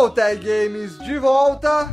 Voltei Games de volta.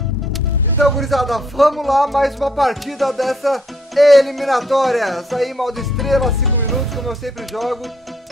Então, gurizada, vamos lá, mais uma partida dessa eliminatória. Essa aí, modo estrela, 5 minutos, como eu sempre jogo.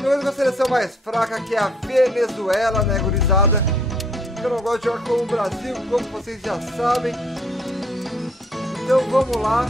Jogando com a seleção mais fraca, que é a Venezuela, né, gurizada? Eu não gosto de jogar com o Brasil, como vocês já sabem. Então, vamos lá.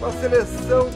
Com a seleção...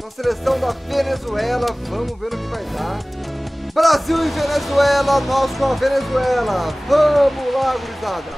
Com a seleção da Venezuela. Vamos ver o que vai dar. Brasil e Venezuela, nós com a Venezuela. Vamos lá, gurizada.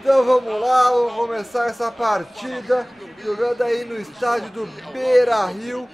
Então vamos lá, vamos começar essa partida. Jogando aí no estádio do Beira Rio.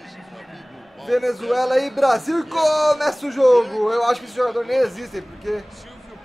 Venezuela e Brasil. Começa o jogo. Eu acho que esses jogadores nem existem, porque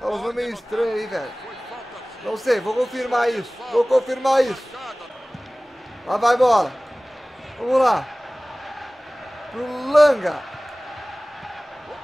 é um nome meio estranho aí, velho. Não sei, vou confirmar isso. Vou confirmar isso. Lá vai bola. Vamos lá. Pro Langa.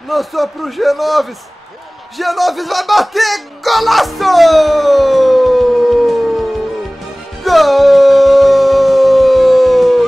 Lançou pro Genoves. Genoves vai bater. Golaço! Gol!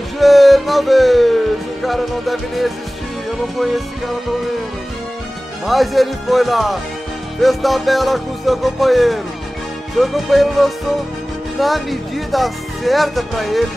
Genoves! O cara não deve nem existir. Eu não conheço esse cara pelo menos. Mas ele foi lá. Fez tabela com seu companheiro. Seu companheiro lançou na medida certa para ele.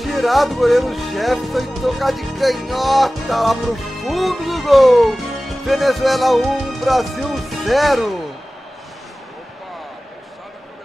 Tirar do goleiro Jefferson e tocar de canhota lá pro fundo do gol. Venezuela 1, Brasil 0.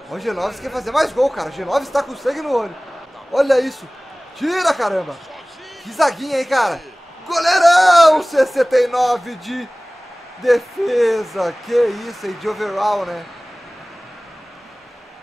O Genoves quer fazer mais gol, cara. O Genoves está com sangue no olho. Olha isso. Tira, caramba. Que zaguinha aí, cara. Goleirão 69 de defesa. Que isso aí, de overall, né?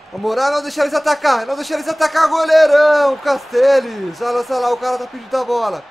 Vamos lá, não deixar eles atacar. Não deixar eles atacar, goleirão. Castells. Olha lá, lá, o cara tá pedindo a bola.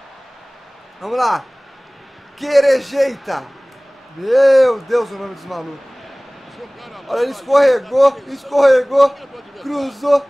Vamos lá. Querejeita. Meu Deus, o nome dos malucos. Olha, ele escorregou, escorregou, cruzou.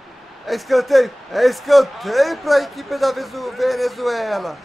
É escanteio, é escanteio para a equipe da Venezuela.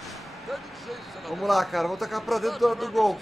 Vamos lá, cara, vamos tacar para dentro do, do gol.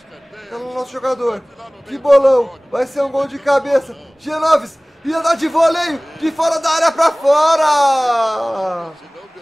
Tá no nosso jogador. Que bolão, vai ser um gol de cabeça. Genoves, ia dar de voleio, de fora da área para fora.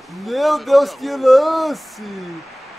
Meu Deus, que lance.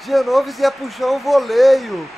Genoves ia puxar um voleio.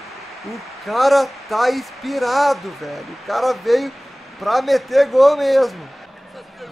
O cara tá inspirado, velho. O cara veio pra meter gol mesmo.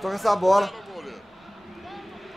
Toca essa bola.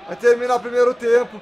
Vai terminar o primeiro tempo.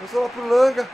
Vamos lá pro Langa.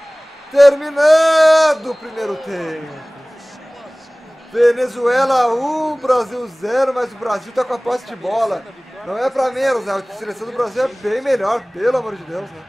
Terminando o primeiro tempo. Venezuela 1, Brasil 0, mas o Brasil tá com a posse de bola. Não é pra menos, né? A seleção do Brasil é bem melhor, pelo amor de Deus, né?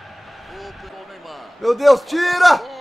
Meu Deus, tira!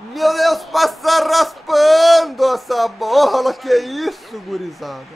Meu Deus, passa raspando essa bola. Que isso, gurizada.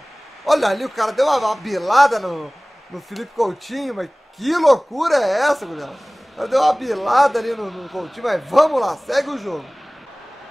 Olha ali, o cara deu uma, bilada no, no Felipe Coutinho, mas que loucura é essa, gurizada? O cara deu uma bilada ali no, no Coutinho, mas vamos lá, segue o jogo.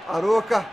Aroca.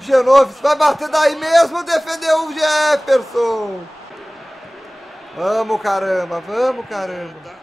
Genoves vai bater daí mesmo, defendeu o Jefferson. Vamos, caramba, vamos, caramba.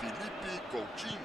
Felipe Coutinho.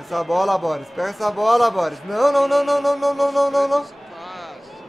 Essa bola, Boris. Pega essa bola, Boris. Não, não, não, não, não, não, não, não, não, não.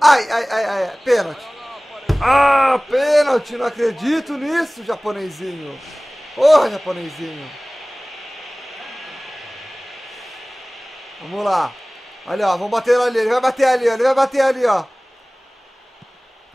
Ai, ai, ai, ai. Pênalti. Ah, pênalti. Não acredito nisso, japonesinho. Porra, japonesinho. Vamos lá. Olha, ó. Vamos bater ali. Ele vai bater ali, ó. Ele vai bater ali, ó.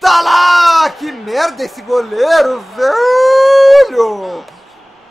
Tá lá! Que merda esse goleiro, velho!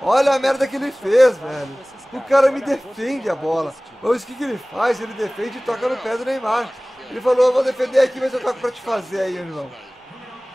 Olha a merda que ele fez, velho. O cara me defende a bola. Mas o que, que ele faz? Ele defende e toca no pé do Neymar. Ele falou, eu vou defender aqui, mas eu toco pra te fazer aí, irmão.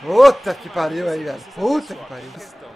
Puta que pariu aí, velho. Puta que pariu.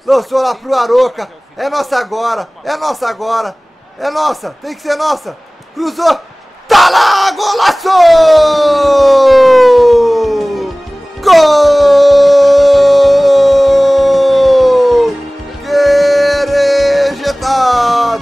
Lançou lá pro Aroca. É nossa agora. É nossa agora. É nossa. Tem que ser nossa. Cruzou. Tá lá! Golaço!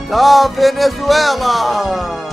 Da Venezuela!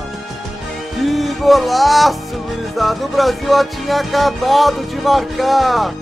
Que golaço, gurizada! O Brasil já tinha acabado de marcar!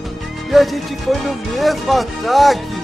E a gente foi no mesmo ataque!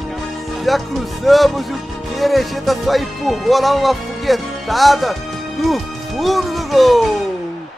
Já cruzamos e o Querejeta só empurrou lá uma foguetada no fundo do gol!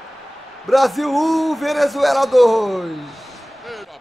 Brasil 1, Venezuela 2!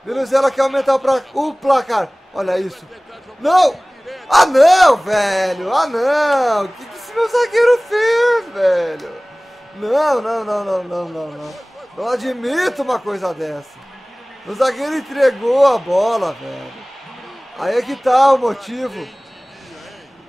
Venezuela quer aumentar o placar. Olha isso. Não! Ah não, velho! Ah não! O que, que esse meu zagueiro fez, velho? Não, não, não, não, não, não, não. Não admito uma coisa dessa. O zagueiro entregou a bola, velho. Aí é que tá o motivo.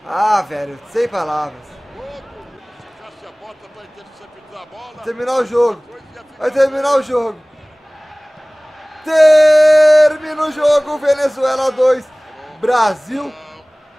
Ah, velho, sem palavras. Terminar o jogo. Vai terminar o jogo. Termina o jogo. Venezuela 2. Brasil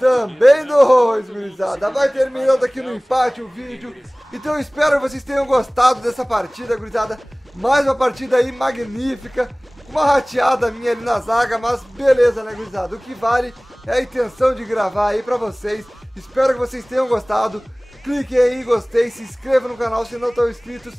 também 2, gurizada. Vai terminando aqui no empate o vídeo. Então eu espero que vocês tenham gostado dessa partida, gurizada. Mais uma partida aí magnífica. Uma rateada minha ali na zaga, mas beleza, né, gurizada? O que vale é a intenção de gravar aí pra vocês. Espero que vocês tenham gostado. Cliquem aí em gostei, se inscrevam no canal se não estão inscritos.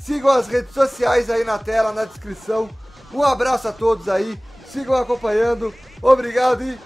Sigam as redes sociais aí na tela, na descrição. Um abraço a todos aí. Sigam acompanhando. Obrigado e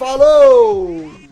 falou!